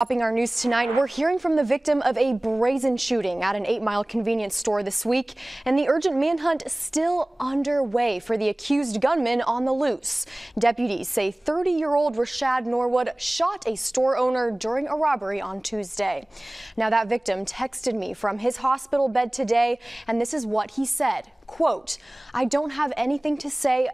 Topping our news tonight, we're hearing from the victim of a brazen shooting at an 8 Mile convenience store this week, and the urgent manhunt still underway for the accused gunman on the loose. Deputies say 30-year-old Rashad Norwood shot a store owner during a robbery on Tuesday. Now, that victim texted me from his hospital bed today, and this is what he said. Quote, I don't have anything to say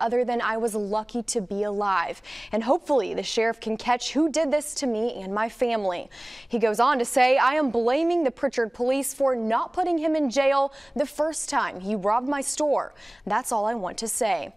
other than I was lucky to be alive. And hopefully the sheriff can catch who did this to me and my family. He goes on to say, I am blaming the Prichard police for not putting him in jail the first time he robbed my store. That's all I want to say.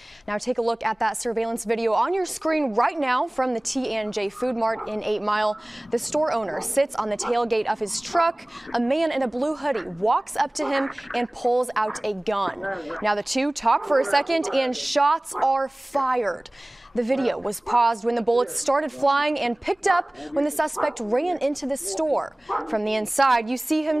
Now take a look at that surveillance video on your screen right now from the T&J Food Mart in 8 Mile. The store owner sits on the tailgate of his truck. A man in a blue hoodie walks up to him and pulls out a gun. Now the two talk for a second and shots are fired. The video was paused when the bullets started flying and picked up when the suspect ran into the store. From the inside, you see him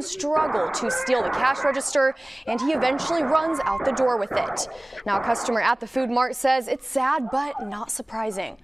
struggle to steal the cash register, and he eventually runs out the door with it. Now, a customer at the food mart says it's sad, but not surprising.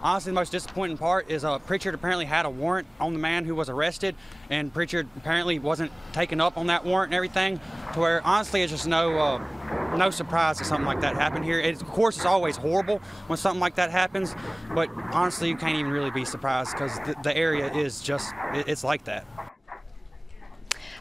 Honestly, the most disappointing part is uh, Prichard apparently had a warrant on the man who was arrested, and Prichard apparently wasn't taken up on that warrant and everything. To where honestly, it's just no uh, no surprise that something like that happened here. It, of course, it's always horrible when something like that happens, but honestly, you can't even really be surprised because the, the, area is just it, it's like that.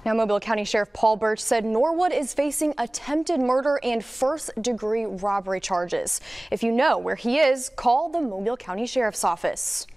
Now, Mobile County Sheriff Paul Burch said Norwood is facing attempted murder and first degree robbery charges. If you know where he is, call the Mobile County Sheriff's Office.